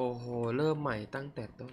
โอ้โห เริ่มใหม่ตั้งแต่ต้น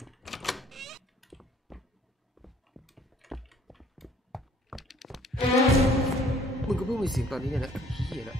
มึงก็เพิ่งมีเสียงตอนนี้เนี่ยนะเฮียละ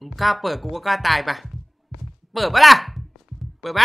มึงกล้าเปิดกูก็กล้าตายปะเปิดปะล่ะ เปิดไหม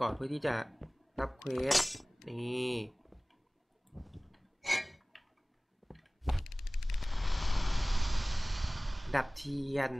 ก่อนเพื่อที่จะรับเควส นี่ดับเทียน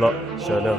ไลคินละชาแนล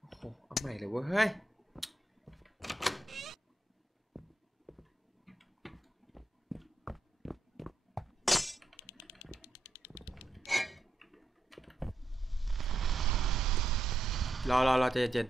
โอ้โหเอาใหม่เลยเว้ยเฮ้ยรอรอรอใจเย็น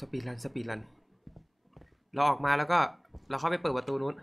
speedrun speedrun เราออกมาแล้วก็เราเข้าไปเปิดประตูนู้น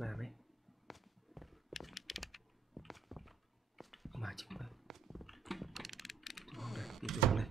มาไหม มาจริงไหมห้องเลยปิดตัวเลย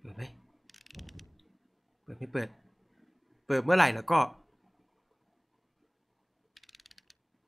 เปิดไหม เปิดไม่เปิด เมื่อไหร่แล้วก็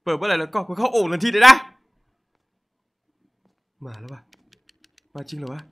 เปิดเมื่อไหร่แล้วก็กูเข้าโอ่งทันทีเลยนะ มาแล้ววะมาจริงเหรอวะ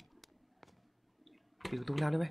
ปิดประตูน้ำได้ไหม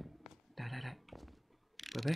ได้ได้ได้เปิดไหม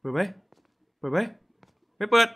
เปิดไหมเปิดไหมไม่เปิด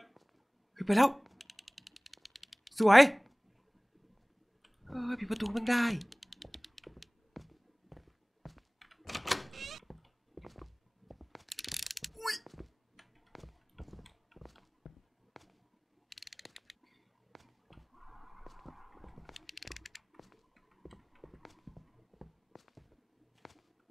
เฮ้ยไปแล้ว สวยเออปิดประตูมันได้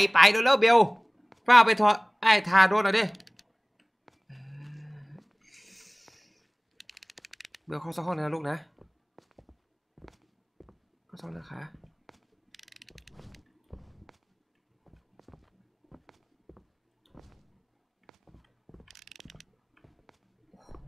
ไปไปเร็วๆเบลฝ้าไปทอไอ้ทาโดนหน่อยดิเบลเข้าสักห้องนะลูกนะเข้าสักห้องนะคะ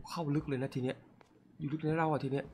เข้าลึกเลยนะทีเนี้ยอยู่ลึกในเราอะทีเนี้ย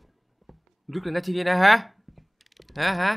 อยู่ลึกเลยนะทีเนี้ยนะฮะฮะฮะ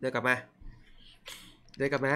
เดินกลับมา ดินกลับมา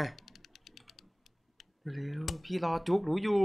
เร็วพี่รอจุกหนูอยู่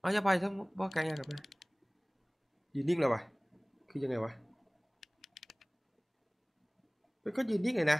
เอาอย่าไปถ้าว่าไกลอย่ากลับมายืนนิ่งเลยวะคือยังไงวะมันก็ยืนนิ่งเลยนะ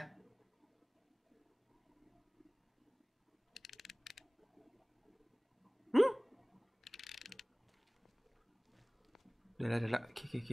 เดี๋ยวละเดี๋ยวละโอเคโอเคโอเค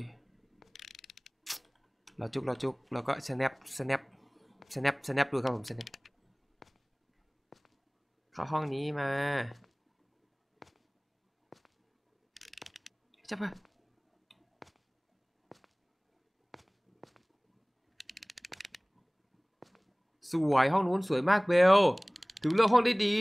เราจุกเราจุกเราก็ snap snap snap snap ดูครับผม snap เข้าห้องนี้มาจับปะสวยห้องนู้นสวยมากเบลถึงเลือกห้องได้ดี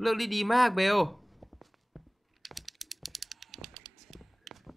เลือกได้ดีมากเบล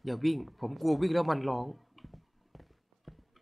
อย่าวิ่ง ผมกลัววิ่งแล้วมันร้อง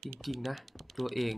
จริง ๆ นะ ตัวเอง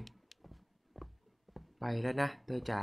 ไปแล้วนะเธอจ๋า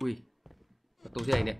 อุ้ยประตูที่ไหนเนี่ย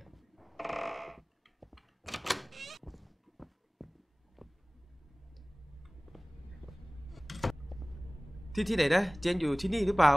ที่ที่ไหนนะเจนอยู่ที่นี่หรือเปล่า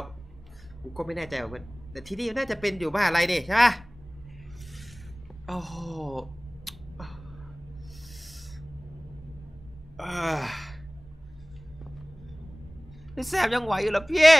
กูก็ไม่แน่ใจเหมือนกันแต่ที่นี่น่าจะเป็นอยู่บ้านอะไรนี่ใช่ปะโอ้โหอ่า นี่แซมยังไหวอยู่เหรอพี่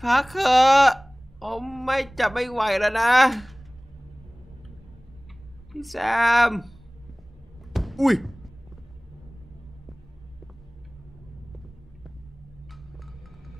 พักเถอะโอ้ไม่จะไม่ไหวแล้วนะ พี่แซม อุ้ย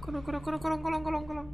ก็ลงก็ลงก็ลงก็ลงก็ลงก็ลงก็ลง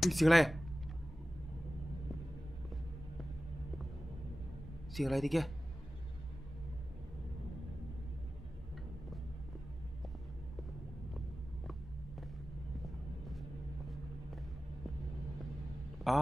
อุ้ยเสียงอะไร สียงอะไรดิแกอ๋อ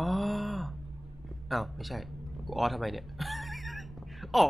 อ้าว ไม่ใช่ กูออทำไมเนี่ย อ๋อ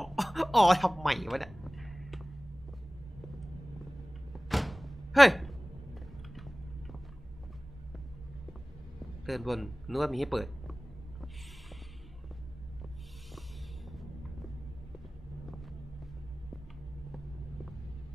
อ๋อทำไมวะเนี่ย เฮ้ย เดินบนนึกว่ามีให้เปิด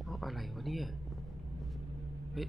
เอาอะไรวะ เนี่ยเฮ้ย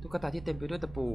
ตุ๊กตาที่เต็มไปด้วยตะปู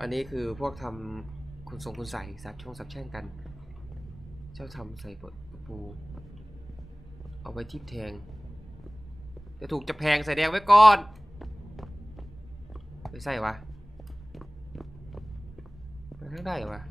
อันนี้คือพวกทำคุณทรงคุณใส่สับช่องสับแช่งกัน เจ้าทำใส่ตะปู เอาไว้ทิ่แทงจะถูกจะแพงใส่แดงไว้ก่อนไม่ใช่วะมันทั้งได้เหรอวะ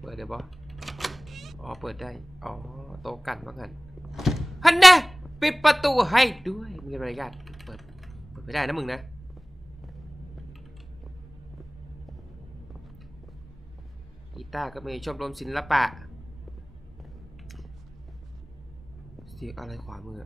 เปิดเดี๋ยวบออ๋อ เปิดได้ อ๋อ โตะกันว่างั้นฮันแน่ ปิดประตูให้ด้วยมีมารยาทเปิดเปิดไม่ได้นะมึงนะกีตาร์ก็มีชมรมศิลปะเสียงอะไรขวามือ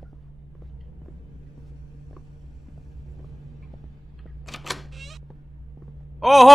โอ้โห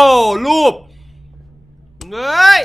รูปเงย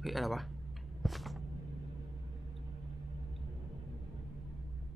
เฮ้ยอะไรวะ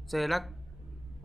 เซรัก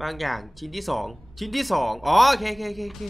บางอย่างชิ้นที่สองชิ้นที่สองอ๋อโอเคโอเคโอเคอเค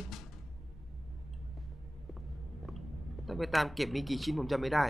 ต้องไปตามเก็บมีกี่ชิ้นผมจำไม่ได้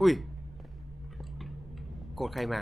อุ้ยโกรธใครมา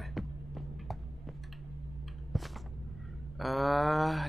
เอ่า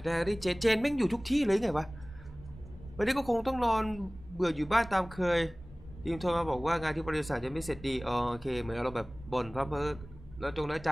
ไดอารี่เจนเจนแม่งอยู่ทุกที่เลยไงวะวันนี้ก็คงต้องนอนเบื่ออยู่บ้านตามเคย ทีมโทรมาบอกว่างานที่บริษัทยังไม่เสร็จดีอ๋อโอเค เหมือนเราแบบบ่นเพราะเพอแล้วจงน้อยใจ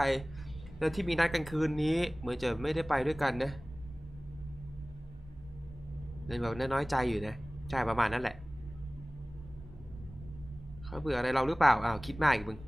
แล้วที่มีนัดกันคืนนี้ เหมือนจะไม่ได้ไปด้วยกันนะเลยแบบน้อยใจอยู่นะใช่ประมาณนั้นแหละเขาเบื่ออะไรเราหรือเปล่าอ้าวคิดมากอีกมึง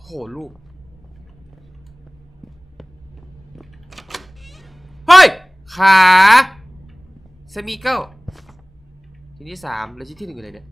โหลูก เฮ้ย ขาสมีเกิลชิ้นที่สามแล้วชิ้นที่หนึ่งอยู่ไหนเนี่ย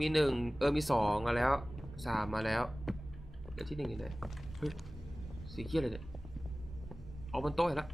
มีหนึ่งเออมีสองมาแล้วสามมาแล้วแล้วที่หนึ่งอยู่ไหนเฮ้ยสีเขียวเลยเนี่ยเอาบนโต๊ะเห็นแล้ว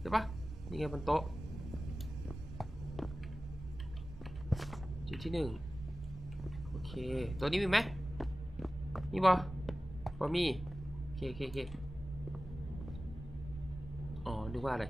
เห็นปะนี่ไงบนโต๊ะจุดที่หนึ่งโอเค ตัวนี้มีไหมมีบอบอมีโอเคโอเคโอเค อ๋อ นึกว่าอะไร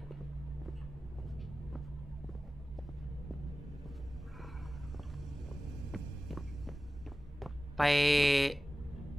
ไป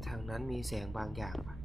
ทางนั้นมีแสงบางอย่างปะ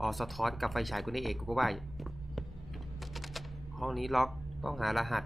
อ๋อ สะท้อนกับไฟฉายกูนี่เองกูก็ว่าอยู่ห้องนี้ล็อกต้องหารหัส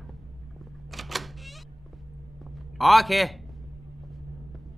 อ๋อโอเค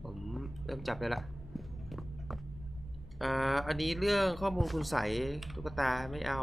ผมเริ่มจับได้ละอ่าอันนี้เรื่องข้อมูลคุณใสตุ๊กตาไม่เอา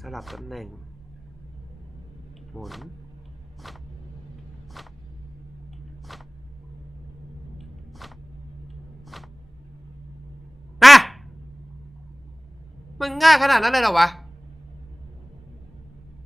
สลับตำแหน่ง หมุนอะมันง่ายขนาดนั้นเลยเหรอวะ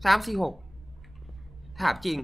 สามสี่หกถามจริง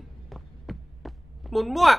หมุนมั่ว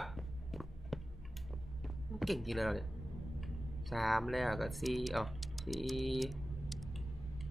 เก่งจริงเลยเราเนี่ย สามแล้วก็สี่อ๋อสี่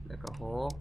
แล้วก็หก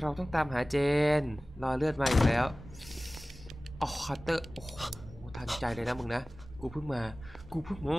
เราต้องตามหาเจน รอเลือดมาอีกแล้วอ๋อคัตเตอร์ โอ้โห ทันใจเลยนะมึงนะ กูเพิ่งมา กูเพิ่งมา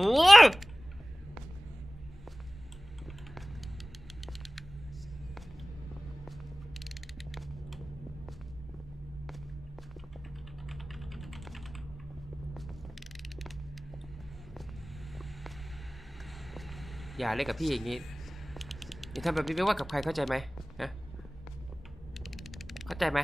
อย่าเล่นกับพี่อย่างนี้อย่าทำแบบนี้ไม่ว่ากับใครเข้าใจไหมฮะเข้าใจไหม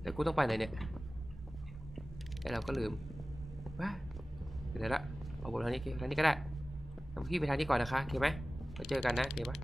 เดี๋ยวกูต้องไปไหนเนี่ยไอเราก็ลืมว้าเดี๋ยวละเอาบททางนี้ทางนี้ก็ได้เอาพี่ไปทางนี้ก่อนนะคะโอเคไหมมาเจอกันนะโอเคปะ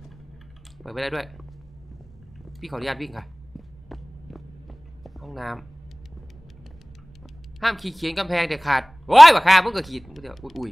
เปิดไม่ได้ด้วย พี่ขออนุญาตวิ่งค่ะ ห้องน้ำห้ามขีดเขียนกำแพงเด็ดขาดโอ้ยว่าข้ามึงก็ขีดเดี๋ยวอุ้ย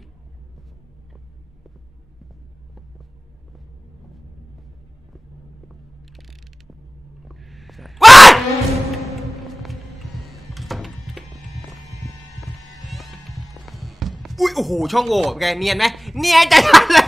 โอ้โหช่องโหว่แกเนียนไหมเนียนใจทันเลย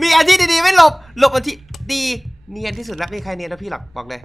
มีอันที่ดีๆไม่หลบหลบอันที่ดีเนียนที่สุดแล้วไม่มีใครเนียนเท่าพี่หรอกบอกเลย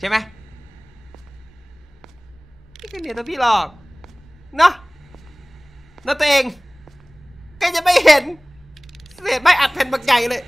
ใช่ไหมไม่เคยเนียนเท่าพี่หรอกเนาะเนาะตัวเองแกจะไม่เห็นเศษไม่อัดแผ่นบักใหญ่เลย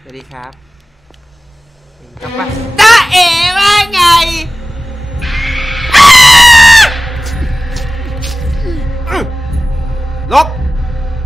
สวัสดีครับกลับมาจ้าเอ๋ว่าไง ลบ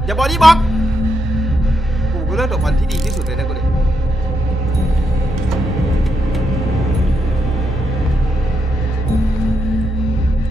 อย่าบอดี้บล็อกกูก็เลือกดอกวันที่ดีที่สุดเลยนะกูเนี่ย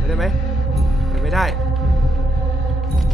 ได้ไหมไปไม่ได้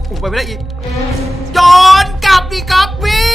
อุ้ไปไม่ได้อีกจอนกลับดิครับพี่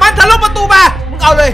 มันทะลุประตูมามึงเอาเลย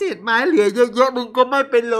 เศษไม้เหลือเยอะๆมึงก็ไม่เป็นหล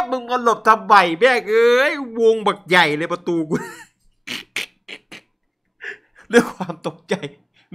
บมึงก็หลบทำใบแม่เอ้ยวงบักใหญ่เลยประตูกูด้วยความตกใจ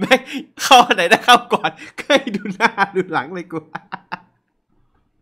แม่เข้าไหนได้เข้าก่อนเคยดูหน้าดูหลังเลยกู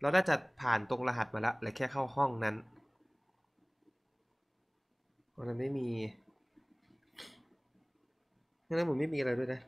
เราได้จะผ่านตรงรหัสมาแล้วเลือแค่เข้าห้องนั้นตรงนั้นไม่มีงนั้นผมไม่มีอะไรด้วยนะ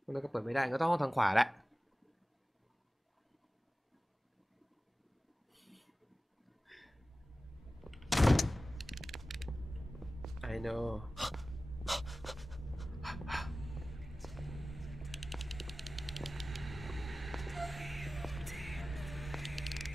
ตรง นั้นก็เปิดไม่ได้ก็ต้องห้องทางขวาแหละ I know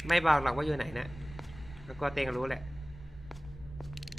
ไม่บอกหรอกว่าอยู่ไหนนะ แล้วก็เตงรู้แหละ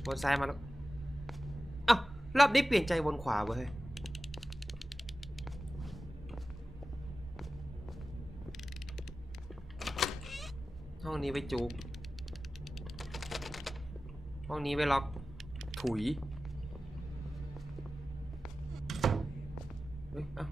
บนซ้ายมาแล้วอ้าวรอบนี้เปลี่ยนใจบนขวาเว้ย ห้องนี้ไปจูบห้องนี้ไปล็อกถุยเฮ้ยเอ้า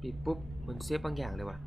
ปิดปุ๊บเหมือนเซฟบางอย่างเลยว่ะ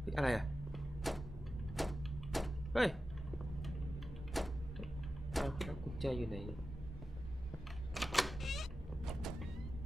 เฮ้ยอะไรอะเฮ้ยเอาแล้วกุญแจอยู่ไหน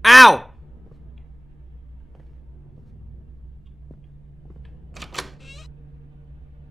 อ้าว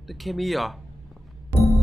ตึก เคมีเหรอโอ้โห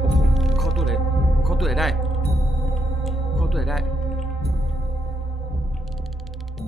โอ้โหเข้าตัวไหนเข้าตัวไหนได้เข้าตัวไหนได้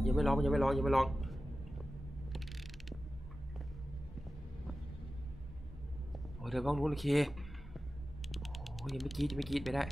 ยังไม่ร้องยังไม่ร้องยังไม่ร้องโอ้เดี๋ยวบ้องนู้นโอเคโอ้ยังไม่กรีดยังไม่กรีดไม่ได้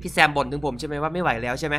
พี่แซมบ่นถึงผมใช่ไหมว่าไม่ไหวแล้วใช่ไหม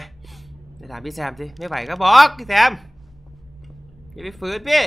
ไปถามพี่แซมสิไม่ไหวก็บอกพี่แซม อย่าไปฝืนพี่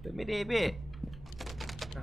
เป็นไม่ดีพี่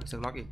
เสือกล็อกอีก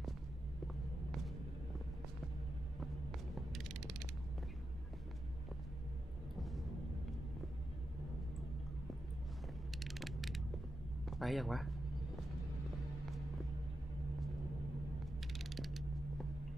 ไปยังวะ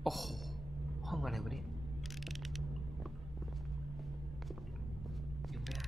โอ้โหองอะไรวะเนี่ยอยู่ไม่ได้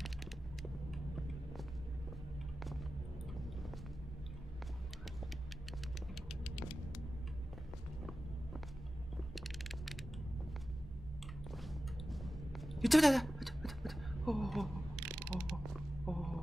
เฮ้ยเจ้าเจ้าเจ้าเจ้าเจ้าเจ้าโอ้โหโอ้โหโอ้โห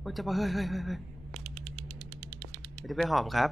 โอ้จะมาเฮ้ยเฮ้ยเฮ้ยเฮ้ยไม่ได้ไปหอมครับ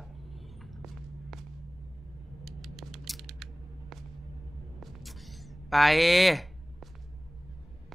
ไป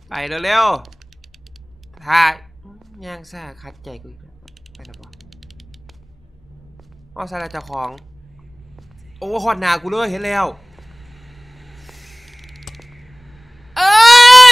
ไปเร็วๆถ้าย่างซ่าคัดใจกูอีกแล้วไปแล้วปะอ้อซาลาเจ้าของ โอ้หอดหนากูเลยเห็นแล้ว เอ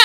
อ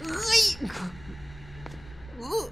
เอ้ยอื้อ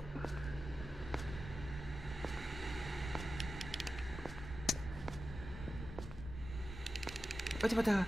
เอ้ยจะมา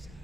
เจอ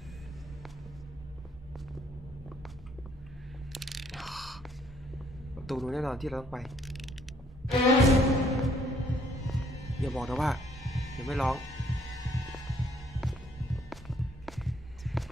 ประตูนู้นแน่นอนที่เราต้องไป อย่าบอกนะว่ายังไม่ร้อง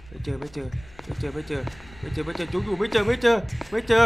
ไม่เจอไม่เจอไม่เจอไม่เจอไม่เจอไม่เจอจุกอยู่ไม่เจอไม่เจอไม่เจอ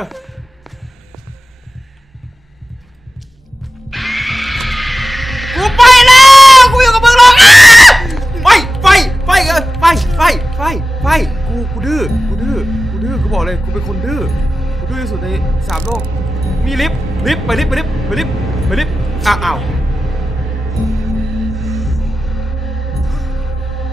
ไม่กูกูดื้อกูดื้อกูดื้อกูบอกเลยกูเป็นคนดื้อกูดื้อที่สุดในสามโลกมีลิฟต์ลิฟต์ไปลิฟต์ไปลิฟต์ไปลิฟต์ไปลิฟต์อ้าว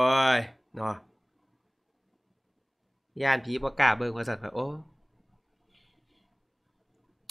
อ้ยเนาะย่านผีประกล้าเบิงภาษาโอ้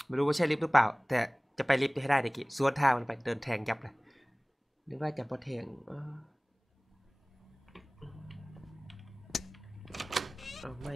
ไม่รู้ว่าใช่ลิฟต์หรือเปล่า แต่จะไปลิฟต์ให้ได้ตะกี้สวนทางมันไปเดินแทงยับเลยนึกว่าจะพอแทงเออเอาไม่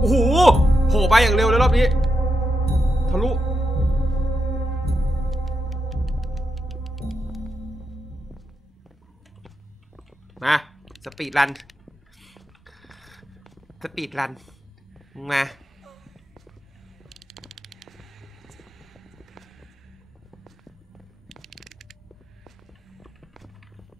โอ้โหโผล่ไปอย่างเร็วเลยรอบนี้ ทะลุ มา สปีดรัน สปีดรันมึงมา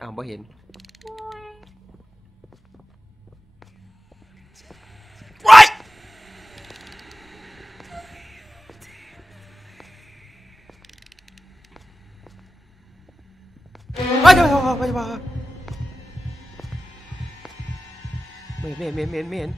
อ้าวบ่เห็น ไปไปไม่เห็นไม่เห็นไม่เห็น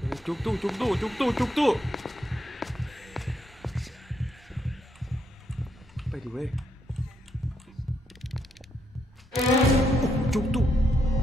ไม่เห็นจุกตู้จุกตู้จุกตู้จุกตู้ไปดิเว้ยจุกตุ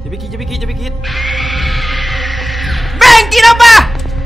อย่าไปคิดอย่าไปคิดอย่าไปคิดแม่งกินแล้วมา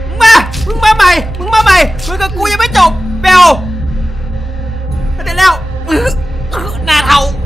มึงมา มึงมาใหม่ มึงมาใหม่มึงกับกูยังไม่จบเบลไม่ได้แล้วอื้ออื้อหน้า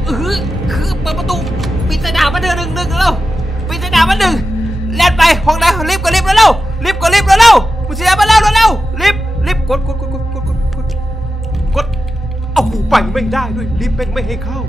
เออคือเปิดประตูปิดสนามมาเดินหนึ่งหนึ่งแล้วปิดสนามมาหนึ่งแล่นไปห้องไหนรีบก็รีบแล้วเร็วรีบก็รีบแล้วเร็วมึงเสียมาแล้วเร็วรีบรีบกดกดกดกดกดกดกดกดเอาหูไปไม่ได้ด้วยรีบเป็นไม่ให้เข้า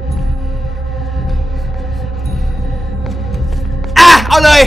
อะเอาเลย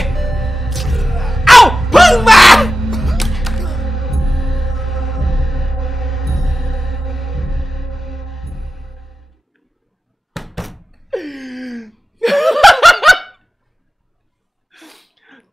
เอาพึ่งมา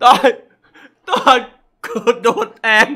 ตอนตอนกูโดนแทง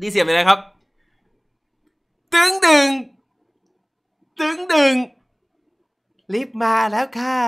ดีเสียงไปเลยครับ ตึงดึง ตึงดึงรีบมาแล้วค่ะ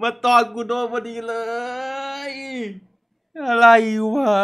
มาตอนกูโดนพอดีเลย อะไรวะ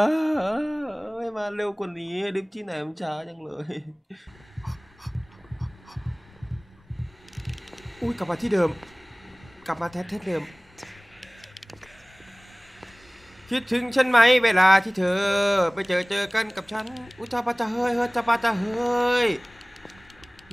ไม่มาเร็วกว่านี้ลิฟที่ไหนมันช้าจังเลย อุ้ยกลับมาที่เดิม กลับมาแท้เดิม คิดถึงฉันไหมเวลาที่เธอ ไปเจอเจอกันกับฉัน อุจจาปาจะเฮ้ยเฮ้ยจะปาจะเฮ้ย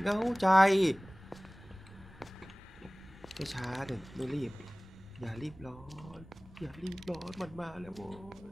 เงาใจจะช้าเดี๋ยวไม่รีบ อย่ารีบร้อน อย่ารีบร้อนมันมาแล้วโว้ย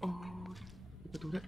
โอ้ยปิดประตูด้วย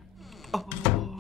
โอ้ยโอ้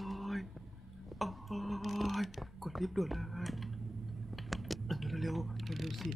กดลิฟต์ด่วนเลยเออเร็วๆเร็วๆสิ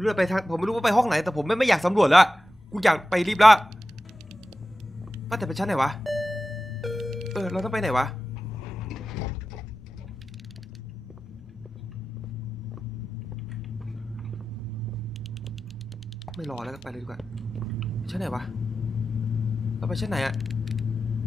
เลือดไปทางผมไม่รู้ว่าไปห้องไหน แต่ผมไม่ไม่อยากสำรวจแล้วกูอยากไปรีบแล้วว่าแต่ไปชั้นไหนวะ เออ เราต้องไปไหนวะ ไม่รอแล้วก็ไปเลยดีกว่า ชั้นไหนวะ เราไปชั้นไหนอะ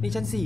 นี่ชั้นสี่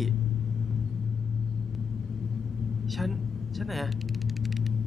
ชั้น ชั้นไหน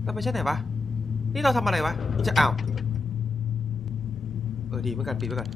เราไปชั้นไหนวะ นี่เราทำอะไรวะจะอ้าว เออดีเมือนกันปิดไว้ก่อน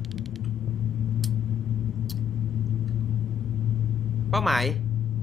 เป้าหมาย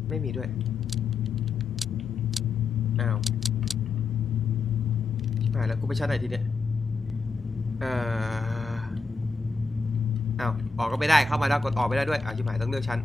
ไม่มีด้วย อ้าวชิบหายแล้วกูไปชั้นไหนทีเนี้ยเอ่ออ้าวออกก็ไม่ได้เข้ามาแล้วกดออกไม่ได้ด้วยอะชิบหายต้องเลือกชั้น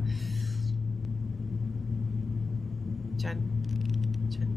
ชั้น ชั้น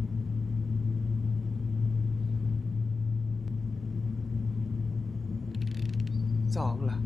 สองเหรอ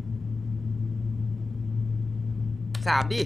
สามดิ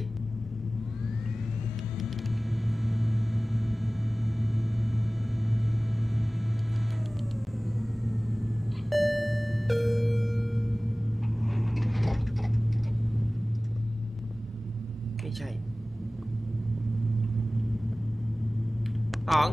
ไม่ใช่สอง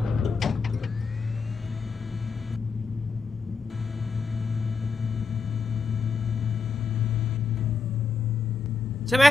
ใช่ไหม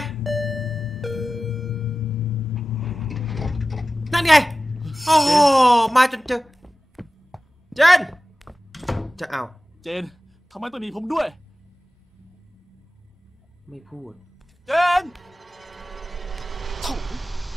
นั่นไง โอ้โห มาจนเจอ เจน จะเอา เจนทำไมต้องหนีผมด้วย ไม่พูด เจน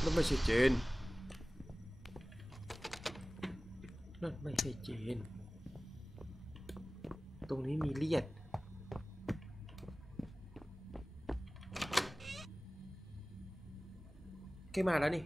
นั่นไม่ใช่เจน นั่นไม่ใช่เจน ตรงนี้มีเลียดแกมาแล้วนี่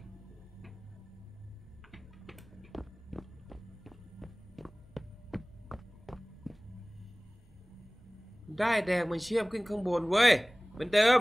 ได้แดงมันเชื่อมขึ้นข้างบนเว้ย เหมือนเดิม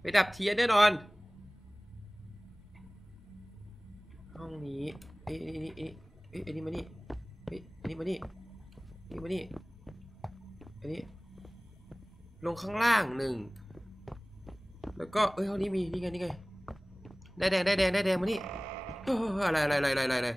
ไปดับเทียนแน่นอน ห้องนี้เอ้ยนนี้เอ้ยอันนี้มานี่เฮ้ยอันนี้มานี่นี่มานี่อันนี้ ลงข้างล่างหนึ่งแล้วก็เอ้ยห้องนี้มีนี่ไงนี่ไงได้แดงได้แดงได้แดงมานี่อะไรอะไรอะไรอะไรอะไร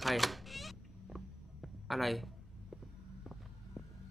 ใครอะไร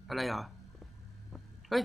อะไรเหรอ เฮ้ย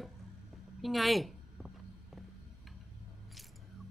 นี่ไง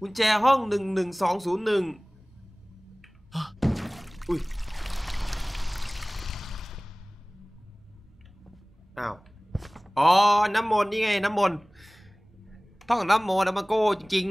กุญแจห้องหนึ่งหนึ่งสองศูนย์หนึ่งอุ้ย อ้าว อ๋อ น้ำมนต์นี่ไง น้ำมนต์ท่องน้ำมนต์แล้วมันโก้จริง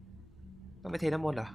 ๆ ต้องไปเทน้ำมนต์เหรอ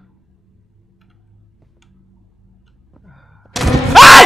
เฮ้ย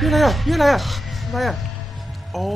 นี่อะไรอะนี่อะไรอะอะไรอะ โอ๋อ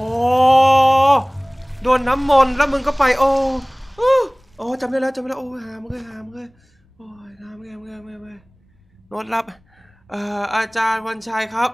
โดนน้ำมนต์แล้วมึงก็ไปโอ้โอ้โอ้จำได้แล้วจำได้แล้วโอ้หามึงเลยหามึงเลยโอ้ยน้ำเงี้ยเงี้ยเงี้ยเงี้ยโน้ตรับเอ่ออาจารย์วันชัยครับ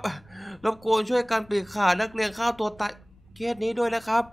รบกวนช่วยกันปีกขานักเรียนข้าวตัวตายเคสนี้ด้วยนะครับ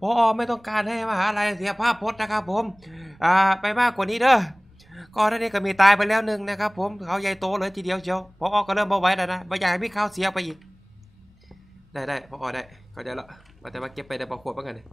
พอไม่ต้องการให้มหาลัยเสียภาพพจน์นะครับ ผม อ่าไปมากกว่านี้เด้อก่อนหน้านี้ก็มีตายไปแล้วหนึ่งนะครับ ผมเขาใหญ่โตเลยทีเดียวเชียวพอก็เริ่มเบาไว้แล้วนะไม่อยากให้พี่ข้าวเสียไปอีก ได้ได้พอได้เข้าใจละมาแต่ว่าเก็บไปได้ปอขวบบ้างกันเลย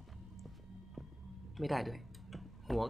ไม่ได้ด้วยห่วง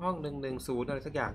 ห้องหนึ่งหนึ่งศูนย์อะไรสักอย่าง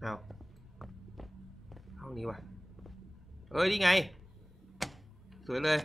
เอาห้องนี้วะเอ้ย นี่ไง สวยเลย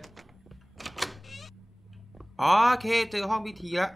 โอเค เจอห้องพิธีแล้ว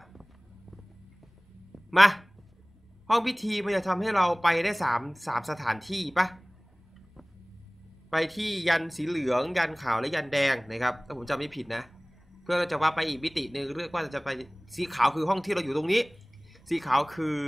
มา ห้องพิธีมันจะทำให้เราไปได้สามสามสถานที่ปะไปที่ยันสีเหลืองยันขาวและยันแดงนะครับถ้าผมจำไม่ผิดนะ เพื่อเราจะว่าไปอีกมิติหนึ่งเรียกว่าจะไปสีขาวคือห้องที่เราอยู่ตรงนี้ สีขาวคือ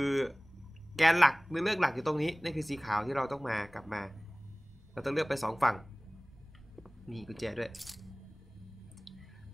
แกนหลักหรือเลือกหลักอยู่ตรงนี้นั่คือสีขาวที่เราต้องมากลับมา เราต้องเลือกไปสองฝั่งมีกุญแจด้วย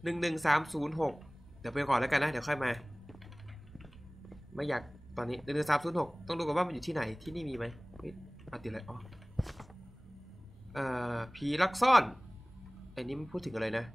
หนึ่งหนึ่งสามศูนย์หกเดี๋ยวไปก่อนแล้วกันนะ เดี๋ยวค่อยมา ไม่อยาก ตอนนี้หนึ่งหนึ่งสามศูนย์หกต้องดูก่อนว่ามันอยู่ที่ไหนที่นี่มีไหมเอาติดอะไรอ๋อเอ่อผีลักซ่อนไอ้นี้มันพูดถึงอะไรนะ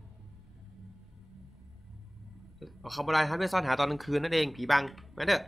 เอาคำโบราณท่านไม่ซ่อนหาตอนกลางคืนนั่นเองผีบังมาเถอะ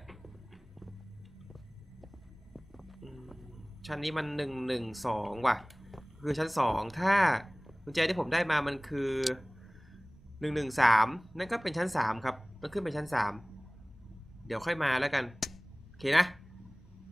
ชั้นนี้มันหนึ่งหนึ่งสองว่ะ คือชั้นสองถ้ากุญแจที่ผมได้มามันคือหนึ่งหนึ่งสามนั่นก็เป็นชั้นสามครับต้องขึ้นไปชั้นสามเดี๋ยวค่อยมาแล้วกัน โอเคนะ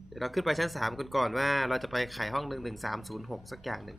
เดี๋ยวเราขึ้นไปชั้นสามกันก่อนว่าเราจะไปไขห้องหนึ่งหนึ่งสามศูนย์หกสักอย่างหนึ่ง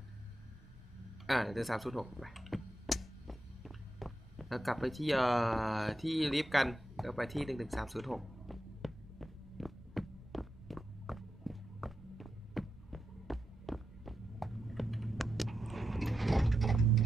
อ่าหนึ่งสามศูนย์หกไปแล้วกลับไปที่เอ่อที่ลิฟต์กันแล้วไปที่หนึ่งหนึ่งสามศูนย์หก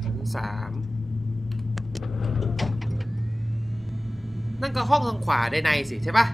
ชั้นสามนั่นก็ห้องทางขวาได้ในสิใช่ปะ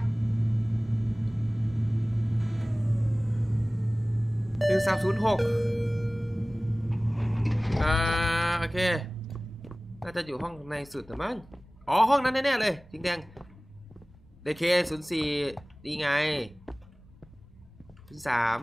นึ่งสามศูนย์หกอ่าโอเค น่าจะอยู่ห้องในสุดนะมั้งอ๋อ ห้องนั้นแน่ ๆ เลยสีแดงเดเคศูนย์สี่นี่ไงศูนย์สาม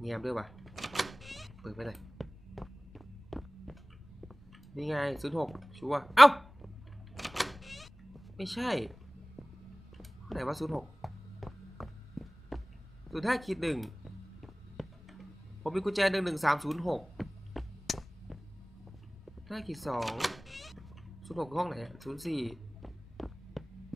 เงียบด้วยวะเปิดไปเลยนี่ไงศูนย์หกชัวเอ้า ไม่ใช่ไหนว่าศูนย์หกศูนย์ห้าขีดหนึ่ง ผมมีกุญแจหนึ่งหนึ่งสามศูนย์หกห้าขีดสองศูนย์หกห้องไหนศูนย์สี่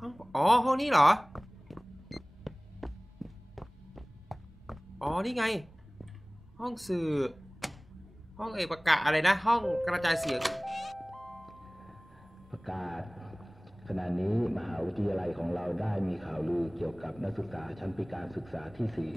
ห้องอ๋อ ห้องนี้เหรอ อ๋อ นี่ไง ห้องสื่อ ห้องเอกประกาศอะไรนะ ห้องกระจายเสียง ประกาศ ขณะนี้มหาวิทยาลัยของเราได้มีข่าวลือเกี่ยวกับนักศึกษาชั้นปีการศึกษาที่สี่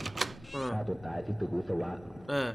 ฆ่าตัวตายที่ตึกวิศวะเออ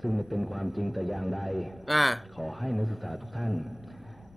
ซึ่งไม่เป็นความจริงแต่อย่างใดอ่าขอให้นักศึกษาทุกท่าน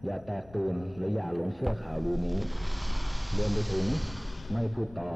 อย่าแตกตื่นและอย่าหลงเชื่อข่าวลือนี้รวมไปถึงไม่พูดต่อ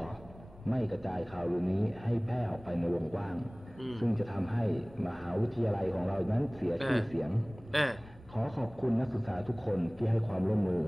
ไม่กระจายข่าวลือนี้ให้แพร่ออกไปในวงกว้างอืมซึ่งจะทำให้มหาวิทยาลัยของเรานั้นเสียชื่ออ่าเสียงอ่าขอขอบคุณนักศึกษาทุกคนที่ให้ความร่วมมือ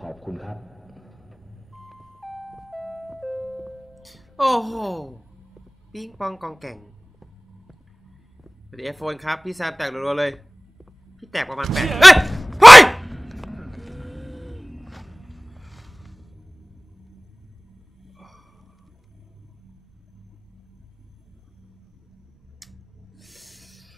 ขอบคุณครับ โอ้โห ปิ้งปองกองแก่งสวัสดีไอโฟนครับ พี่แซมแตกรัวๆเลย พี่แตกประมาณแปดเฮ้ยเฮ้ย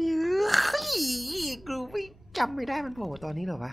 เฮ้ยกูไม่จำไม่ได้มันโผล่ตอนนี้เหรอวะ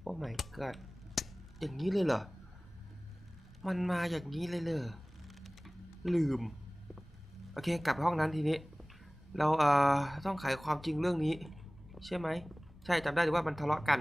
โอ้ my god อย่างนี้เลยเหรอ มันมาอย่างนี้เลยเลย ลืม โอเค กลับไปห้องนั้นทีนี้ เราเอ่อต้องไขความจริงเรื่องนี้ ใช่ไหม ใช่จำได้หรือว่ามันทะเลาะกัน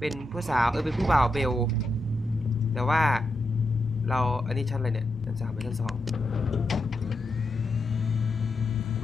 เป็นผู้สาว เออ เป็นผู้บ่าวเบล แต่ว่าเราอันนี้ชั้นอะไรเนี่ย ชั้นสามไปชั้นสอง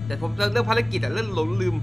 แต่ผมเรื่องเรื่องภารกิจอะเรื่องหลงลืม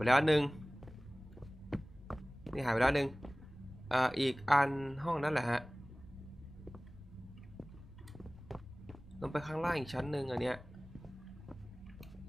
ไปแล้วอันหนึ่งนี่หายไปแล้วอันหนึ่งอ่ออีกอันห้องนั่นแหละฮะลงไปข้างล่างอีกชั้นหนึ่งอันเนี้ย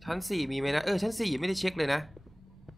ชั้นสี่มีไหมนะเออชั้นสี่ไม่ได้เช็คเลยนะ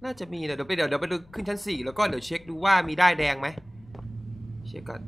น่าจะมีเดี๋ยวเดี๋ยวไปเดี๋ยวเดี๋ยวไปดูขึ้นชั้นสี่แล้วก็เดี๋ยวเช็คดูว่ามีได้แดงไหมเช็คก่อน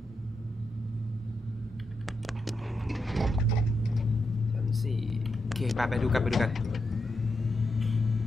ชั้นสี่โอเคไปไปดูกันไปดูกัน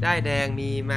ได้แดงมีไหม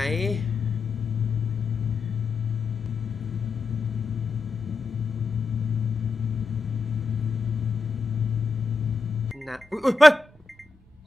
นะ อุ้ยเฮ้ย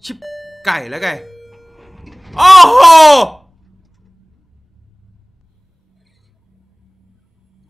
ชิบไก่แล้วไงโอ้โห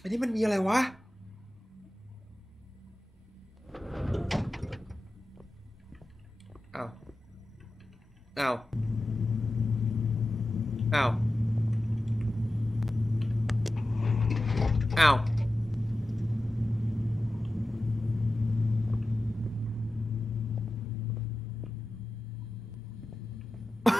อันนี้มันมีอะไรวะอ้าวอ้าวอ้าวอ้าว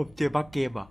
ผมเจอบั๊กเกมเหรอ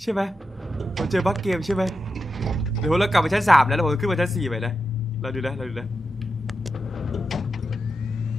ใช่ไหมผมเจอบั๊กเกมใช่ไหมเดี๋ยวเรากลับไปชั้นสามแล้วแล้วผมขึ้นมาชั้นสี่ไปนะเราดูนะเราดูนะ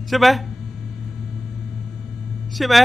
ใช่ไหมใช่ไหม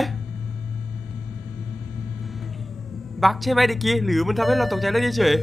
บั๊กใช่ไหมเมื่อกี้หรือมันทำให้เราตกใจได้เฉย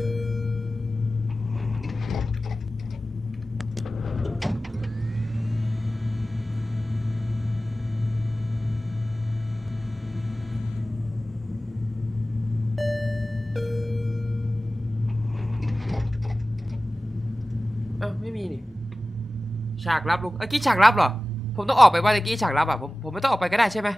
ฉากลับลูกเอ้ยกี้ฉากลับเหรอ ผมต้องออกไปว่าตะกี้ฉากลับอะผมผมไม่ต้องออกไปก็ได้ใช่ไหม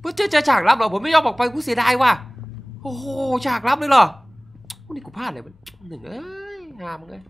เพื่อเจอฉากลับเหรอผมไม่ยอมออกไปกูเสียดายว่ะโอ้โหฉากลับเลยเหรอวกนี้กูพลาดเลยมันหนึ่งเอ้ยหามึงเลย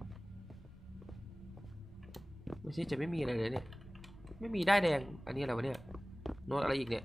ไม่ใช่จะไม่มีอะไรเลยเนี่ยไม่มีได้แดงอันนี้อะไรวะเนี่ยโน้ตอะไรอีกเนี่ย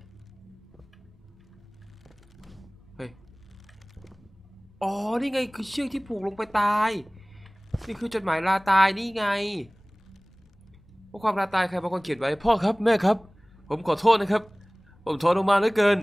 เฮ้ยอ๋อนี่ไงคือเชือกที่ผูกลงไปตาย นี่คือจดหมายลาตายนี่ไง ข้อความลาตายใครบางคนเขียนไว้พ่อครับแม่ครับ ผมขอโทษนะครับ ผมทรมานเหลือเกิน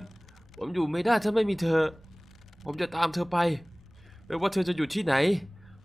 ผมอยู่ไม่ได้ถ้าไม่มีเธอ ผมจะตามเธอไปไม่ว่าเธอจะอยู่ที่ไหน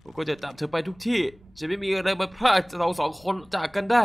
ผมก็จะตามเธอไปทุกที่ จะไม่มีอะไรมาพรากเราสองคนจากกันได้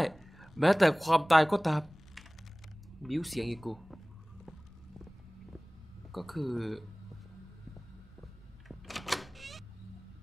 แม้แต่ความตายก็ตามบิ้วเสียงอีกกู ก็คือ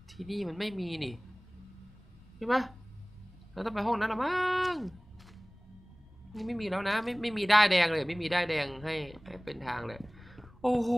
ที่นี่มันไม่มีนี่ใช่ไหม เราต้องไปห้องนั้นละมั้งนี่ไม่มีแล้วนะ ไม่ไม่มีได้แดงเลย ไม่มีได้แดงให้ให้เป็นทางเลย โอ้โห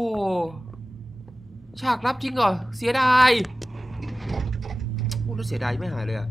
ฉากลับจริงเหรอเสียดายพูดแล้เสียดายไม่หายเลยอะ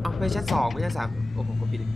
เอาไปชั้นสองไม่ชั้นสามโอ้โหก็ผิดอีก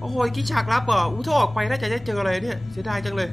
โอ้โหกี่ฉากลับเหรออู้ถ้าออกไปน่าจะได้เจออะไรเนี่ยเสียดายจังเลย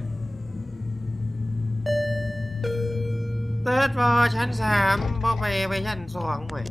เติร์ดพอชั้นสามพอไปไปชั้นสองใหม่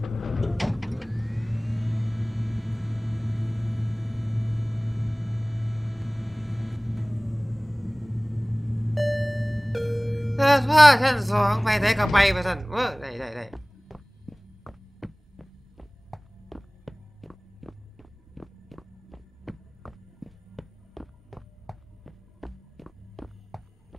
เติร์ดพอชั้นสองไปได้ก็ไปไปท่านเออได้ได้ได้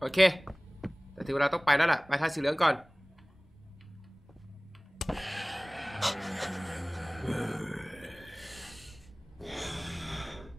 โอเค แต่ถึงเวลาต้องไปแล้วล่ะ ไปทางสีเหลืองก่อน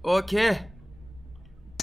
โอเค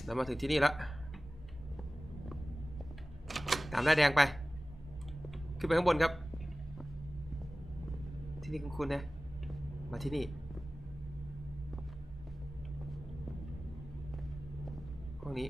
เรามาถึงที่นี่แล้วามหน้าแดงไป ขึ้นไปข้างบนครับ ที่นี่คุณคุณนะ มาที่นี่ ห้องนี้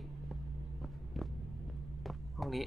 ห้องนี้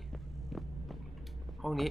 ห้องนี้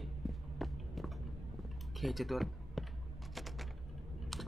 เคเจอตัว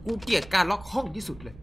กูเกลียดการล็อกห้องที่สุดเลย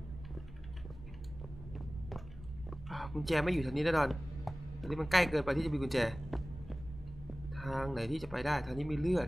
กุญแจไม่อยู่ทางนี้แน่นอนตอนนี้มันใกล้เกินไปที่จะมีกุญแจ ทางไหนที่จะไปได้ ทางนี้มีเลือด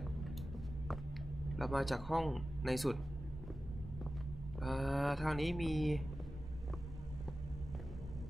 เรามาจากห้องในสุดอ่าทางนี้มี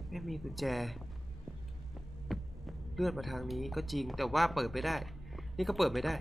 ไม่มีกุญแจ เลือนมาทางนี้ก็จริงแต่ว่าเปิดไม่ได้ นี่ก็เปิดไม่ได้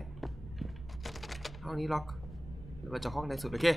ห้องนี้ล็อกเรามาจากห้องในสุดโอเค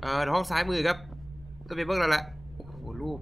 เอ่อห้องซ้ายมือครับต้องเป็นเบื้องแล้วแหละโอ้โหรูป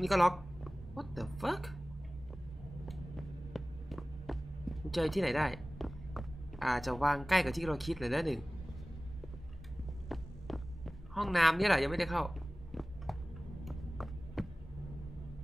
นี่ก็ล็อก what the fuck กุญแจที่ไหนได้ อาจจะวางใกล้กับที่เราคิดเลยนะหนึ่ง ห้องน้ำนี่แหละยังไม่ได้เข้า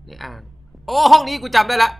ในอ่าง โอ้ห้องนี้กูจำได้ละ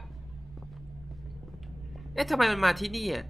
เอ๊ะทำไมมันมาที่นี่อะ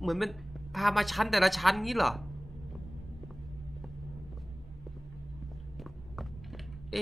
เหมือนมันพามาชั้นแต่ละชั้นงี้เหรอ เอ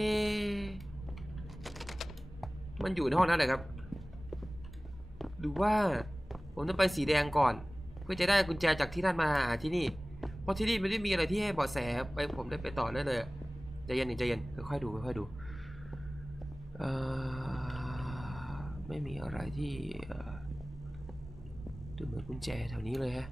ะมันอยู่ในห้องนั้นเลยครับ หรือว่าผมต้องไปสีแดงก่อน เพื่อจะได้กุญแจจากที่นั่นมาหาที่นี่ เพราะที่นี่ไม่ได้มีอะไรที่ให้เบาะแสไปผมได้ไปต่อได้เลยใจเย็นใจเย็นค่อยๆดูค่อยๆดูไม่มีอะไรที่ดูเหมือนกุญแจแถวนี้เลยฮะ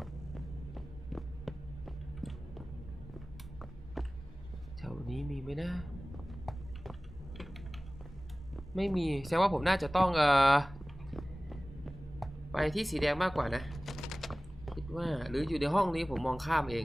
แถวนี้มีไหมนะไม่มีแสดงว่าผมน่าจะต้องเอ่อ ไปที่สีแดงมากกว่านะ คิดว่าหรืออยู่ในห้องนี้ผมมองข้ามเอง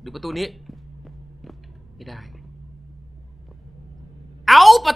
หรือประตูนี้ ไม่ได้ เอาปะ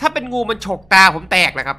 ถ้าเป็นงูมันฉกตาผมแตกแหละครับ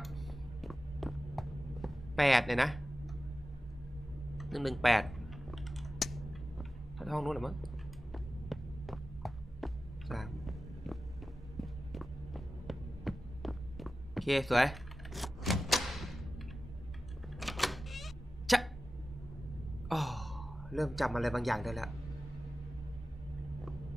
แปดเนี่ยนะ หนึ่งหนึ่งแปดห้องนู้นเหรอมั้งสามโอเค สวยชะอ๋อเริ่มจำอะไรบางอย่างได้แล้ว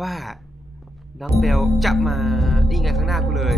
ว่า น้องเบลจะมา นี่ไงข้างหน้ากูเลย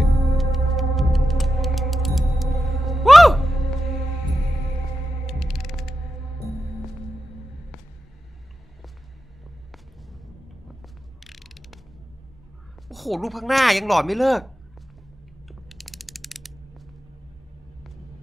รูปข้างหน้ายังหลอนไม่เลิก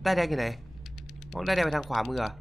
ได้แดงอยู่ไหนมองได้แดงไปทางขวามือเหรอ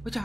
เฮ้ยจ้า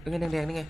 เป็นไงแดงๆนี่ไง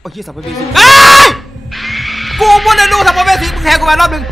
โอ้ยสัมภเวสีเอ้ยกูมัวแต่ดูสัมภเวสีมึงแทงกูมารอบหนึ่ง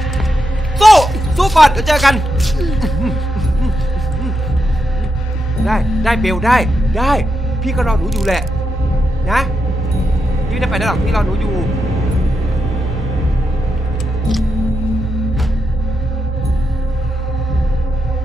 สู้สู้ก่อนเดี๋ยวเจอกัน ได้ได้เบลได้ได้ พี่ก็รอหนูอยู่แหละ นะพี่ไม่ได้ไปได้หรอกพี่รอหนูอยู่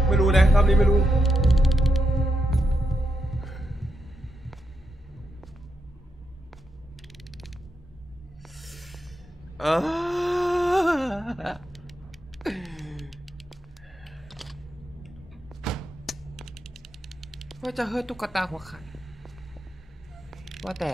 ไม่รู้นะรอบนี้ไม่รู้เออว่า จะเฮ้ยตุ๊กตาหัวขาดว่าแต่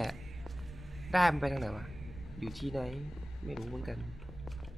ได้มันไปทางไหนวะ อยู่ที่ไหน ไม่รู้เหมือนกัน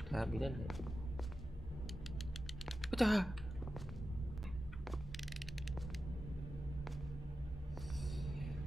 ถามอีนั่นเลยว่าจะ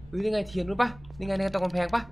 เฮ้ยนี่ไงเทียนรู้ปะนี่ไงในตรงกำแพงปะ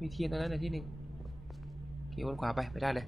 มีเทียนตรงนั้นในที่หนึ่งโอเควนขวาไป ไปได้เลย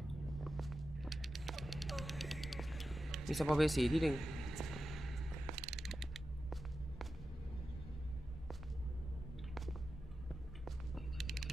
มีสัมภเวสีที่หนึ่ง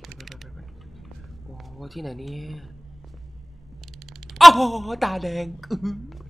ไปไปไปไปโอ้โห ที่ไหนเนี่ยโอ้โหตาแดง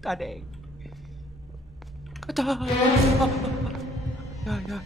ตาแดงตาตารย์อย่าตาอย่า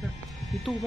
อย่ามีตู้ไหม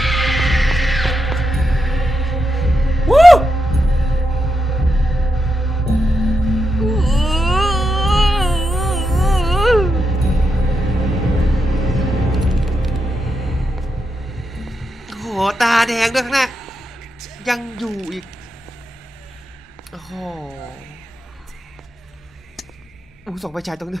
งไปฉายตรงนี้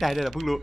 ได้เลยเหรอเพิ่งรู้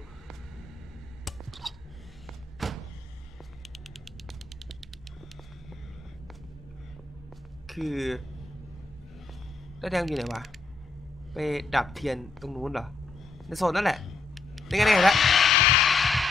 คือแล้วแดงอยู่ไหนวะ ไปดับเทียนตรงนู้นเหรอ ในโซนนั่นแหละ ได้ไงได้ไงแล้ว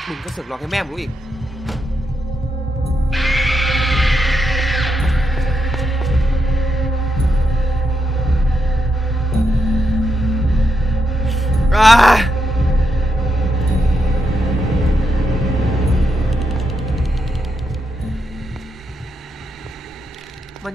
มึงก็สึกหลอกให้แม่มึงรู้อีก มัน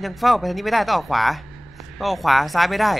ยังเฝ้าไปทางนี้ไม่ได้ต้องออกขวาต้องออกขวาซ้ายไม่ได้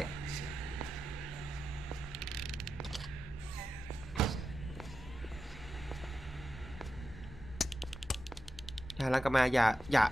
อย่าลังกลับมาอย่าอย่า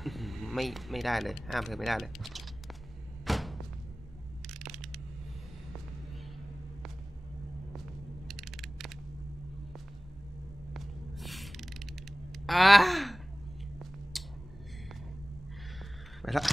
ไม่ไม่ได้เลยห้ามเธอไม่ได้เลย อ่าไปละ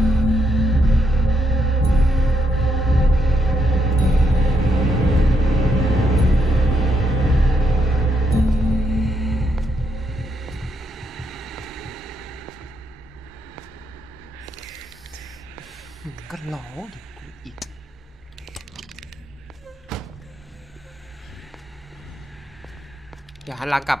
อย่ากลับ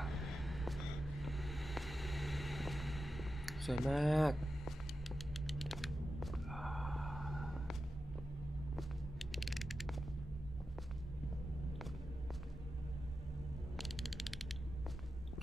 สวยมาก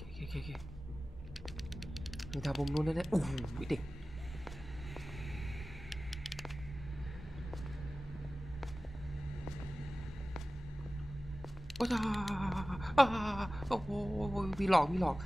คโอเคโอเคมีทางมุมนู้นแน่ๆโอ้โหเด็กโอ้ยอ่าอ่า โอ้โหมีหลอกมีหลอก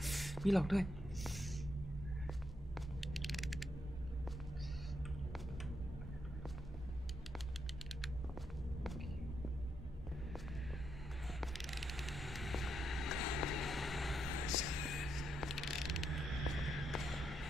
มีหลอกด้วย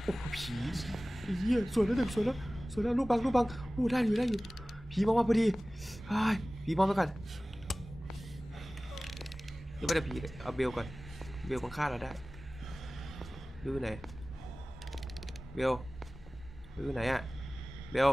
โอ้ผีไอ้เหี้ยสวยแล้วเด็กสวยแล้วสวยแล้วลูกบังลูกบังโอ้ได้อยู่ได้อยู่ผีมองมาพอดีไอ้ยผีมองไปก่อน ยังไม่ได้ผีเลยเอาเบลก่อน เบลมันฆ่าเราได้เบลอยู่ไหน เบลเบลอยู่ไหนอะเบล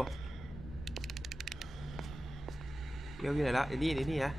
เบลอยู่ไหนละไอ้นี่ไอ้นี่นะ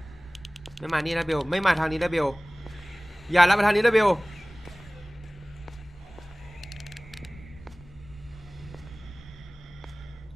ไม่มานี่นะเบล ไม่มาทางนี้นะเบล อย่ารับมาทางนี้นะเบล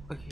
โอเค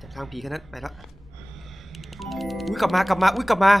จับทางผีแค่นั้นไปแล้วอุ้ยกลับมากลับมา อุ้ยกลับมา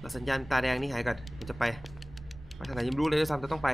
เรา สัญญาณตาแดงนี่หายก่อนผมจะไปไปทางไหนยังไม่รู้เลยด้วยซ้ำจะต้องไป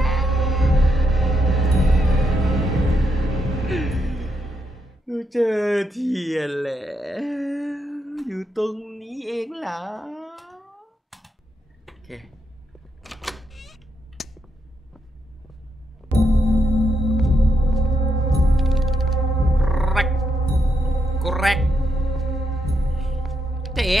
เต๋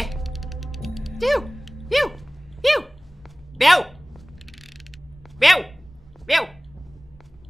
จิ้วยิ้วยิ้วเบลเบลเบล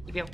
อีเบล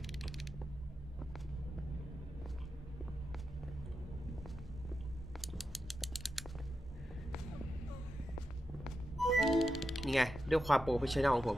นี่ไงด้วยความโปรเฟชชั่นแนลของผม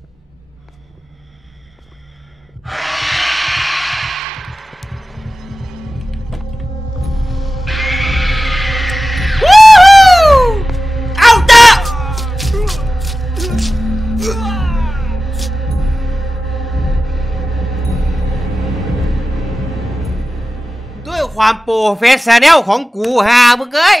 ความ professional ของกูฮามึงเอ้ย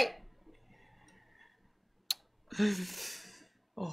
โอ้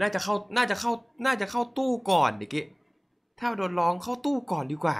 น่าจะเข้า น่าจะเข้า น่าจะเข้าตู้ก่อนดิกี้ถ้าโดนร้องเข้าตู้ก่อนดีกว่า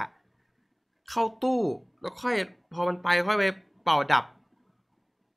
เข้าตู้แล้วค่อย พอมันไปค่อยไปเป่าดับ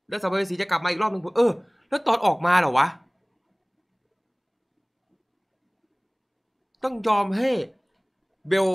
แล้วสัมภเวสีจะกลับมาอีกรอบหนึ่งเออ แล้วตอนออกมาเหรอวะ ต้องยอมให้เบล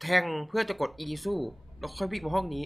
แทงเพื่อจะกดอีสู้ แล้วค่อยวิ่งมาห้องนี้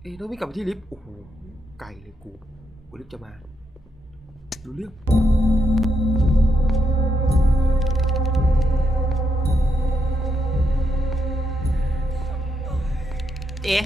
เอ้ยต้องวิ่งกลับไปที่ลิฟต์โอ้โหไกลเลยกูกูลิฟต์จะมารู้เรื่องเอ๊ะ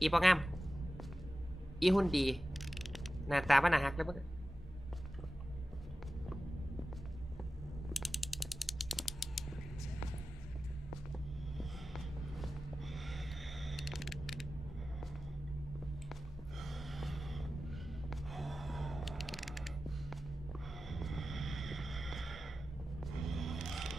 อีปองงาม อีหุ่นดี หน้าตาบ้านาฮักแล้วมึง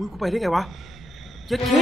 อุ้ยกูไปได้ไงวะเจ็ดเค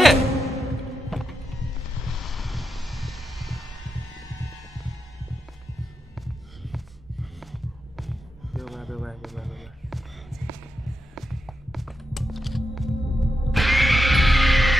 เบลมาเบลมาเบลมาเบลมา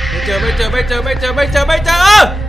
ไม่เจอไม่เจอไม่เจอไม่เจอไม่เจอไม่เจอ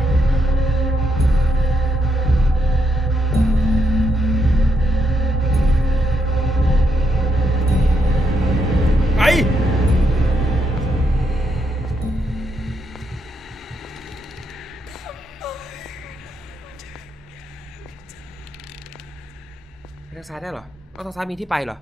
ซ้ายได้เหรอ เอาทางซ้ายมีที่ไปเหรอ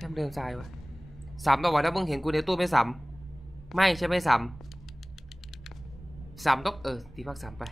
ทำเดินซ้ายวะสามต่อวันถ้ามึงเห็นกูในตู้ไม่สามไม่ใช่ไม่สามสามต้องเออตีพักสามไป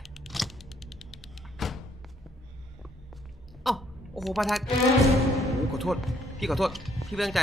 อ้าโอ้โหประธานโอ้ขอโทษ พี่ขอโทษ พี่เบื่องใจ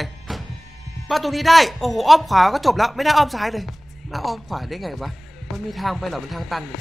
มาตรงนี้ได้ โอ้โห อ้อมขวาก็จบแล้ว ไม่ได้อ้อมซ้ายเลย แล้วอ้อมขวาได้ไงวะ มันมีทางไปเหรอ มันทางตันนี่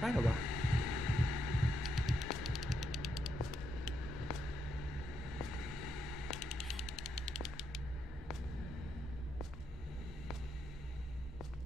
ได้หรอวะ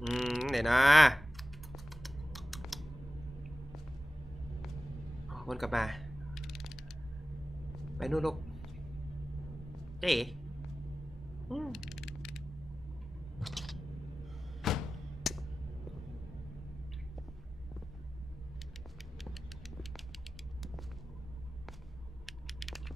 อืมเดี๋ยวนะอ๋อวนกลับมา ไปนู่นลูกเจ๊อืม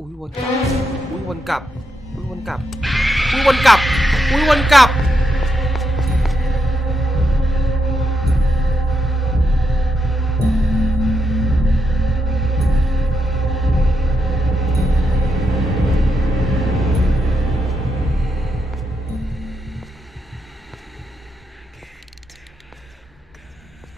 อุ้ยวนกลับ อุ้ยวนกลับ อุ้ยวนกลับ อุ้ยวนกลับ อุ้ยวนกลับ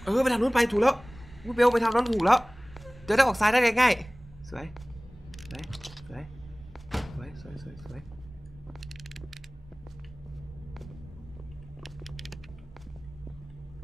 เออไปทางนู้นไปถูกแล้ววูเบลไปทางนั้นถูกแล้วจะได้ออกซ้ายได้ง่ายๆสวยสวยสวยสวยสวยสวยสวย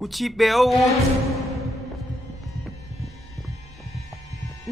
อุชิเบล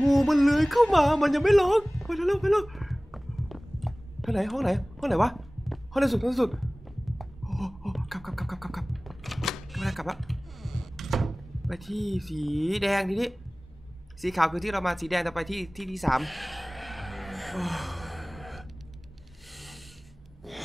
งูมันเลื้อยเข้ามา มันยังไม่ร้องไปเร็วไปเร็วทางไหนห้องไหนห้องไหนวะห้องไหนสุดห้องไหนสุดกลับกลับกลับกลับกลับกลับกลับแล้วกลับแล้วไปที่สีแดงทีนี้สีขาวคือที่เรามาสีแดงจะไปที่ที่ที่สาม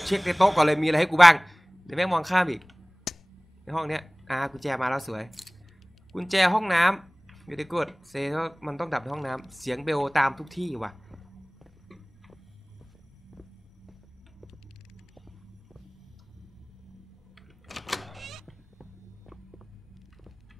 เช็คในโต๊ะก่อนเลยมีอะไรให้กูบ้างเดี๋ยวแม่งมองข้ามอีก ห้องเนี้ยอ่ากุญแจมาแล้วสวย กุญแจห้องน้ำอยู่ในกดเซว่ามันต้องดับในห้องน้ำเสียงเบลตามทุกที่ว่ะ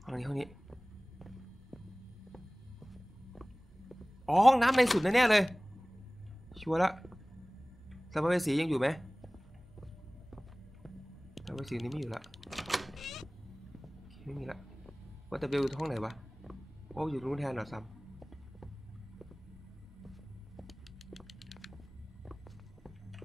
ห้องนี้ห้องนี้อ๋อห้องน้ำในสุดแน่ๆเลย ชัวร์ละสัมภเวสียังอยู่ไหมสัมภเวสีนี้ไม่อยู่ละ ไม่มีละว่าแต่เบลอยู่ห้องไหนวะโอ้อยู่ตรงนู้นแทนเหรอซัม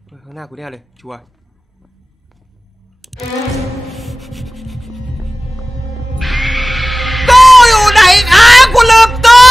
เฮ้ยข้างหน้ากูแน่เลย ชัวร์ตู้อยู่ไหนอะกูลืมตู้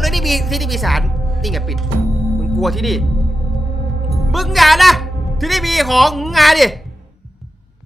แล้วนี่มีที่นี่มีสารนี่ไงปิด มึงกลัวที่นี่ มึงอย่านะที่นี่มีของงงานดิ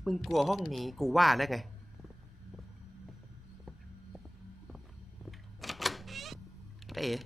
มึงกลัวห้องนี้กูว่าแล้วไง เต๋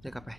เดี๋ยวกลับไป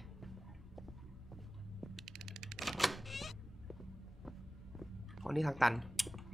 ห้อนี้ทางตัน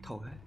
โถเอ้ย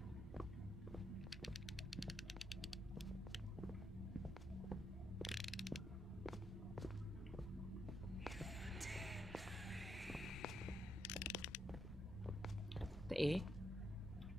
เต๋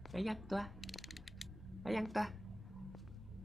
ไปยังตัวไปยังตัว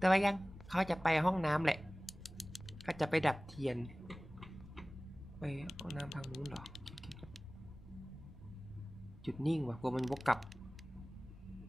แต่ว่ายัง เขาจะไปห้องน้ำแหละ ก็จะไปดับเทียน ไปห้องน้ำทางนู้นหรอ จุดนิ่งว่ะกลัวมันวกกลับ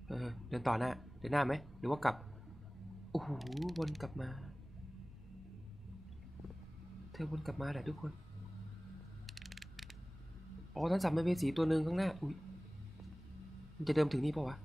เออ เดินต่อหน้า เดินหน้าไหม หรือว่ากลับ โอ้โห วนกลับมา เธอวนกลับมาแหละทุกคน อ๋อท่านสัมภเวสีตัวหนึ่งข้างหน้า อุ้ยมันจะเดิมถึงนี่ปะวะ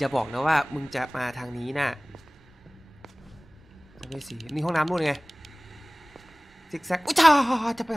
อย่าบอกนะว่ามึงจะมาทางนี้น่ะทางไปสีนี่ห้องน้ำนู่นไงซิกแซกอุ้ยจ้าจะไป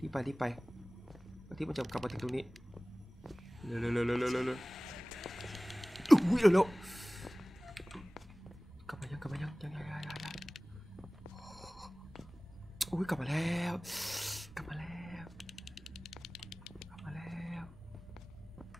รีบไปรีบไปที่มันจะกลับมาถึงตรงนี้เร็วเร็วเร็วเร็วเร็วเร็วเร็วอุ้ยเร็วเร็ว ยกลับมาแล้ว กลับมาแล้ว กลับมาแล้ว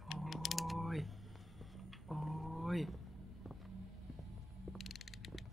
โอ้ย โอ้ย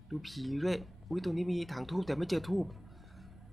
ดูผีด้วย อุ้ยตรงนี้มีถังทูบแต่ไม่เจอทูบ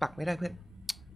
ปักไม่ได้เพื่อน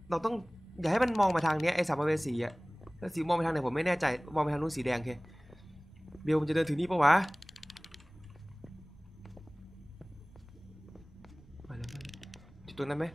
เราต้องอย่าให้มันมองมาทางเนี้ยไอ้สามเวสีอะถ้าสีมองไปทางไหนผมไม่แน่ใจ มองไปทางนู้นสีแดงเคเบลมันจะเดินถึงนี่ปะวะมาแล้วกันจุดตรงนั้นไหม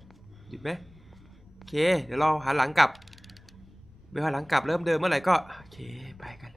หยุดไหมโอเค เดี๋ยวเราหันหลังกลับเบลหันหลังกลับเริ่มเดินเมื่อไหร่ก็โอเคไปกัน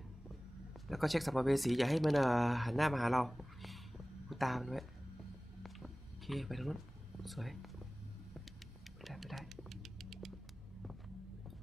แล้วก็เช็คสัมภเวสีอย่าให้มันเอ่อหันหน้ามาหาเรากูตามมันไว้โอเคไปตรงนู้นสวยไปได้ไปได้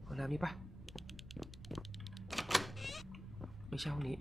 ห้องน้ำนี้ปะไม่ใช่ห้องนี้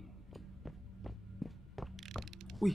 อุ้ย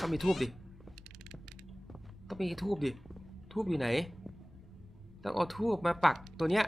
ต้องมีทูบดิต้องมีทูบดิ ทูบอยู่ไหน ต้องเอาทูบมาปักตัวเนี้ย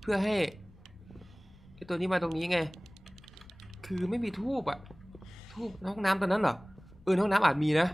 เพื่อให้ไอตัวนี้มาตรงนี้ไง คือไม่มีทูบอะทูบในห้องน้ำตอนนั้นเหรอเออห้องน้ำอาจมีนะ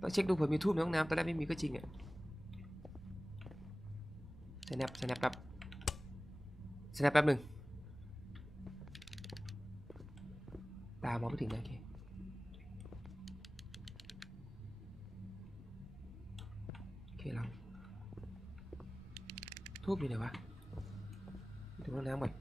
ต้องเช็คดูเผื่อมีทูบในห้องน้ำตอนแรกไม่มีก็จริงอะสแนปสแนปแป๊บสแนปแป๊บหนึ่งตามองไม่ถึงนะโอเคโอเคเรา ทูบอยู่ไหนวะดูห้องน้ำก่อน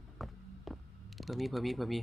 เผื่อมีเผื่อมีเผื่อมี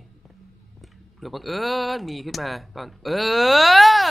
เผื่อบังเอิญมีขึ้นมาตอนเอ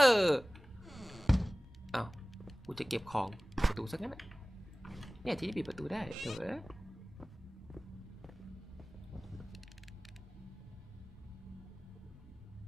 ออ้าวกูจะเก็บของประตูสักงั้นเนี่ยที่ปิดประตูได้เถอะ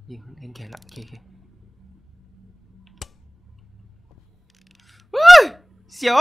ยิงเห็นแขนละโอเคโอเคเฮ้ยเสียว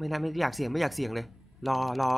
ไม่นะไม่อยากเสียงไม่อยากเสียงเลย รอรอ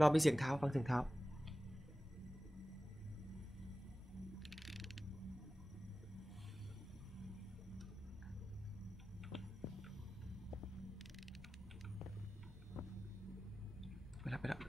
รอมีเสียงเท้าฟังเสียงเท้า ไปแล้วไปแล้ว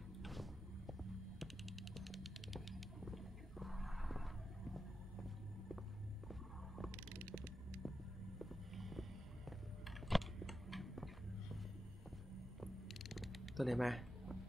ตัวไหนมา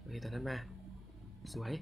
เฮ้ย ตัวนั้นมา สวย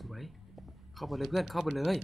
สวย เข้าไปเลยเพื่อน เข้าไปเลย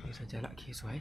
ไม่สนใจละโอเคสวย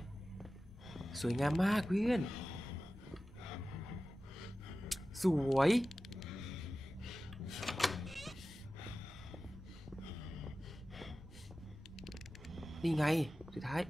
สวยงามมากเพื่อน สวยนี่ไง สุดท้าย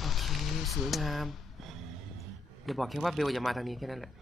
โอเค สวยงาม อย่าบอกแค่ว่าเบลอย่ามาทางนี้แค่นั้นแหละ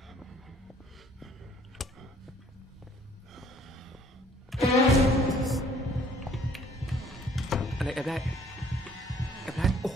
อะไรแอบได้แอบได้โอ้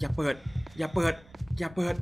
อย่าเปิด อย่าเปิด อย่าเปิด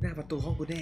หน้าประตูห้องกูแน่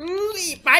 อุ้ยไป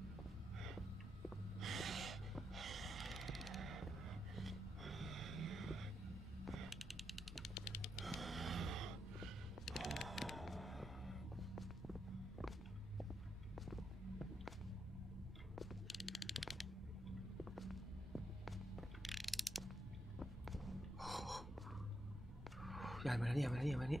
ามาแล้วนี่อย่ามาแล้วนี่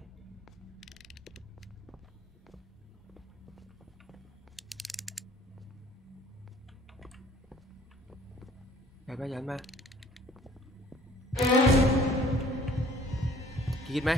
อย่ามางนี้ย่ามาอย่ามาคิดไหม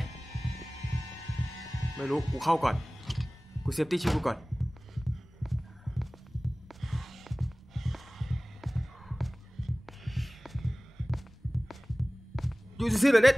ไม่รู้ กูเข้าก่อน กูเซฟตี้ชีวิตกูก่อนอยู่ซื่อๆเลยเด็ด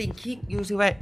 มาติงคิกอยู่สิไว้ย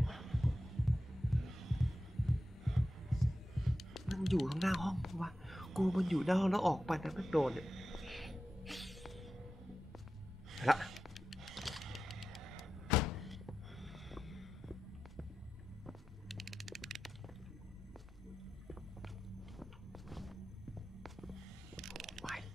นั่งอยู่ข้างหน้าห้องวะกูมันอยู่หน้าห้องแล้วออกไปแต่ไม่โดนเนี่ยละ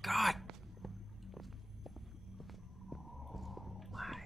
god my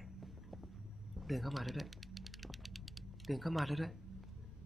เดินเข้ามาแล้ด้วย เดินเข้ามาแล้วด้วย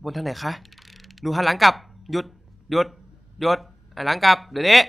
บนทางไหนคะหนูหันหลังกลับหยุดหยุดหยุดหันหลังกลับเดี๋ยวนี้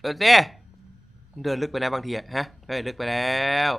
เดินสิเดินลึกไปแล้วบางทีอะฮะเฮ้ยลึกไปแล้ว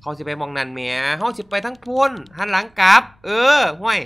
เขาสิไปมองนันแหมเขาสิไปทั้งพุ่นหันหลังกลับ เออห้วย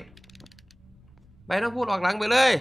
ไปทั้งพุ่นออกหลังไปเลย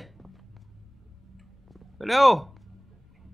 เร็ว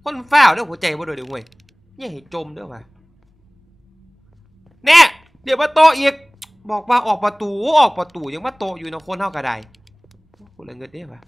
คนฝ้าเด้อหัวใจบ่เด้อเดี๋ยวห่วยอย่าให้จมเด้อว่ะแน่เดี๋ยวมาโตอีก บอกว่าออกประตูออกประตูยังมาโตะอยู่นะคนเท่ากับใดกูเลยเงินเด้อว่ะ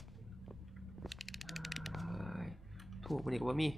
ถูกมันอีกว่ามี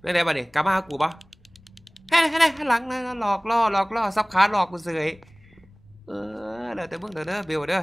เป็นไรบ้าเนี่ยกลับมาหากูปะให้ให้ให้หลังนะหลอกล่อหลอกล่อซับขาหลอกกูเสยเออเดี๋ยวแต่มึงเดี๋ยวเด้อเบลเด้อ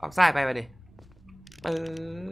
ออกซ้ายไปไปดิเอ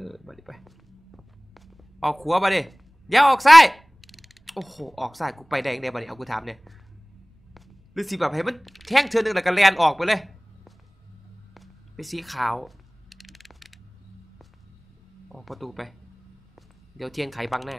อมาดิไป ออกขวามาดิเดี๋ยวออกซ้ายโอ้โหออกซ้ายกูไปแดงเดียวมาดิเอากูถามเนี่ย หรือสีแบบให้มันแท่งเธอหนึ่งแล้วก็แลนออกไปเลยไปสีขาว ออกประตูไป เดี๋ยวเทียนไขบังแน่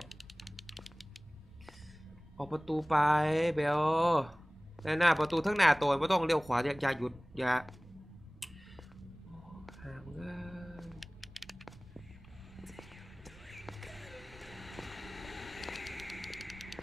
ออกประตูไปเบลหน้าหน้าประตูทั้งหน้าตัวไม่ต้องเลี้ยวขวาอย่าอย่าหยุดอย่าห่างเอ้ย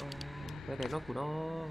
อ๋อไปไหนนอกกูนาะ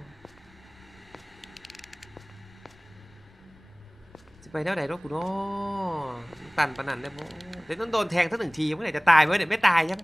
จะ ไปแนวไหนเนอกกูเนาะตันปนันได้บ่เดี๋ยวต้องโดนแทงสักหนึ่งทีเมื่อไหร่จะตายเมื่อไหร่ไม่ตายใช่ไหม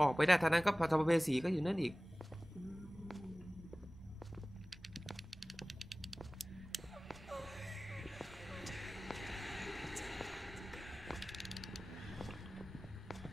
ออกไปได้ท่านั้นก็พระธรรมเวสีก็อยู่นั่นอีก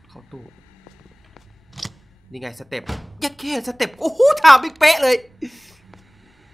เข้าตู้นี่ไงสเต็ปยัดแค่สเต็ปโอ้โหถามบิ๊กเป๊ะเลย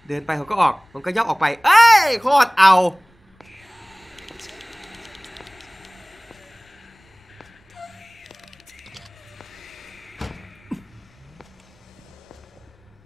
เดินไปผมก็ออก ผมก็ย่อออกไป เอ้ยโคตรเอา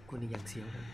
กูนี่อย่างเสียวเลย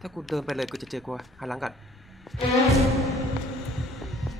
ถ้ากูเดินไปเลยกูจะเจอกูหันหลังก่อน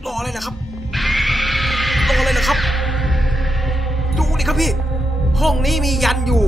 รออะไรนะครับรออะไรนะครับ ดูดิครับพี่ ห้องนี้มียันอยู่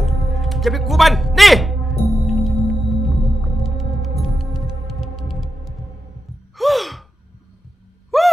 อย่าไปกลัวมันนี่ฮู้ฮู้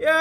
เย้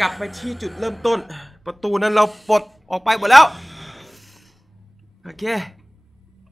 กลับไปที่จุดเริ่มต้น ประตูนั้นเราปลดออกไปหมดแล้ว โอเค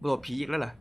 โดดผีอีกแล้วเหรอ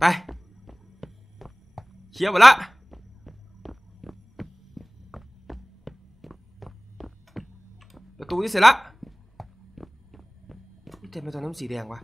ไปเคลียร์หมดละประ ตูนี่เสร็จละเต็มไปตอนน้ำสีแดงวะ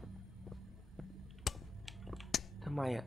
ทำไมอะ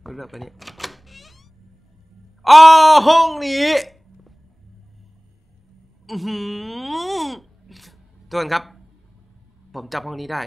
เราเลือกไปนี่อ๋อห้องนี้อือหือทุกคนครับ ผมจำห้องนี้ได้